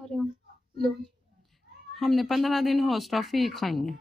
खा रहे हो लो हमने पंद्रह दिन हॉट टॉफी खाई है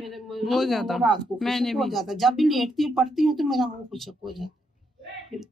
मेरे मुँह बहुत ज़्यादा। मैंने भी। जाता जब भी लेटती हूँ पढ़ती हूँ तो मेरा मुँह खुशक हो जाता है।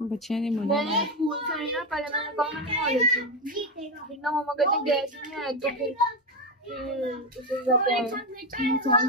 बच्चे ने मुझे मैंने स्कूल से आई ना पहले मैंने कहा मैं खा लेती हूँ ना मम्मा कहते गैस नहीं है तो फिर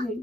हैं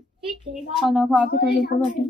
खाना खा के थोड़ी बैठे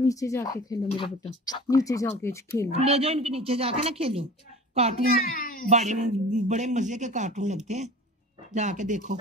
नीचे जाके खेलो मेरा बेटा नीचे जाके खेलो ले जाओ इनके नीचे जाके ना खेलो कार्टून बड़े बड़े मज़े के कार्टून लगते हैं जाके देखो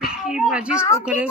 ये भाजी इसको करो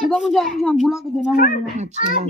देखो मुझे आपको शैम्पू ला के देना होगा अच्छा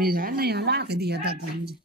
मेरा नया ला के दिया दादा मुझे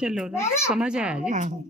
चलो ना समझ आया जी। हाँ।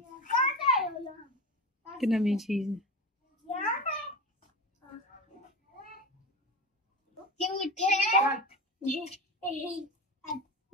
कि नवी चीज़ है।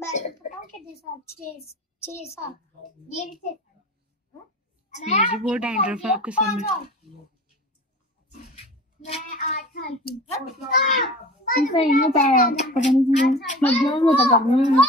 मुझे बहुत डैंड्रफ है आपके सामने। सही नहीं बताया पता नहीं क्यों। में बता रही हूँ।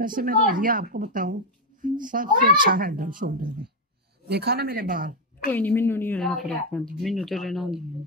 वैसे मैं रोजिया आपको बताऊँ। सबसे अच्छा हेड एंड शोल्डर है। देखा ना मेरे बाल? कोई नहीं ਮੈਨੂੰ ਨਹੀਂ ਰਹਿਣਾ ਫਰਕ ਪੈਂਦਾ ਮੈਨੂੰ ਤੇ ਰਹਿਣਾ ਹੁੰਦਾ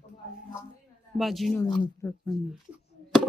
ਬਾਜੀ ਨੂੰ ਰਹਿਣਾ ਫਰਕ ਪੈਂਦਾ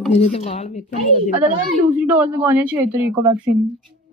मेरे तो बाल देखो मेरा दिल अगर मैंने दूसरी डोज लगवानी है छह तारीख को वैक्सीन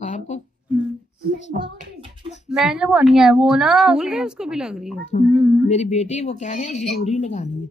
आपको मैंने लगवानी है वो ना स्कूल में उसको भी लग रही है हम्म, मेरी बेटी वो कह रहे हैं जरूरी लगानी है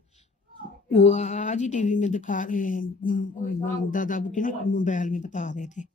वो आज ही टीवी में दिखा रहे हैं अम, दादा के ना मोबाइल में बता रहे थे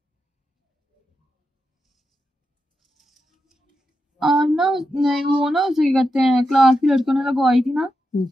नहीं वो ना उसे कहते हैं क्लास की लड़कियों ने लगवाई थी ना हम्म।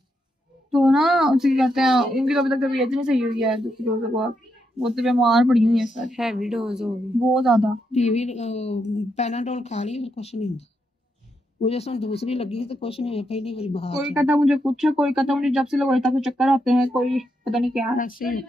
तो ना उसे कहते हैं उनकी तो अभी तक तबीयत नहीं सही हुई है दूसरी डोज लगवा वो तो बीमार पड़ी हुई है सर। हैवी डोज होगी बहुत ज़्यादा। टीवी पैनाडोल खा ली फिर कुछ नहीं हुआ मुझे सुन दूसरी लगी तो कुछ नहीं हुआ पहली बारी बाहर कोई कहता मुझे कुछ है कोई कहता मुझे जब से लगवाई तब से चक्कर आते हैं कोई पता नहीं क्या है। ऐसे ही।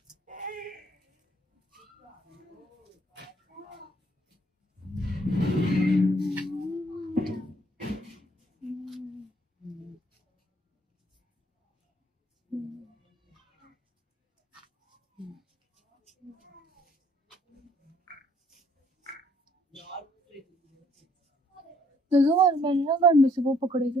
बार मैंने ना घर में से वो पकड़े थे।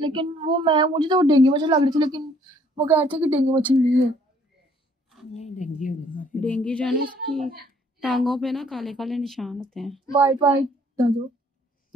लेकिन वो मैं मुझे तो वो डेंगू मच्छर लग रही थी लेकिन वो कह रहे थे कि डेंगू मच्छर नहीं है नहीं डेंगू हो गया डेंगू जो है ना उसकी टांगों पे ना काले काले निशान होते हैं वाइट वाइट दो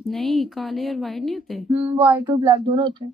नहीं काले और वाइट नहीं होते हम्म वाइट और ब्लैक दोनों होते हैं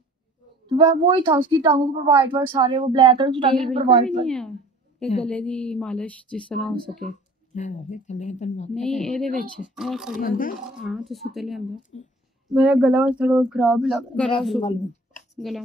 तो वह वो ही था उसकी टांगों के ऊपर वाइट वाइट सारे वो ब्लैक और उसकी टांगों तेल के ऊपर बिल्कुल वाइट भी नहीं वाइट है ਇਹ ਗਲੇ ਦੀ ਮਾਲਿਸ਼ ਜਿਸ ਤਰ੍ਹਾਂ ਹੋ ਸਕੇ ਹੈ ਵੇ ਥੱਲੇ ਤੈਨੂੰ ਨਹੀਂ ਇਹਦੇ ਵਿੱਚ ਇਹ ਥੋੜੀ ਆਂਦਾ? ਹਾਂ ਤੁਸੀਂ ਤੇ ਲਿਆਂਦਾ मेरा गला बस थोड़ा खराब ही लग रहा है ਗਲਾ ਗਲਾ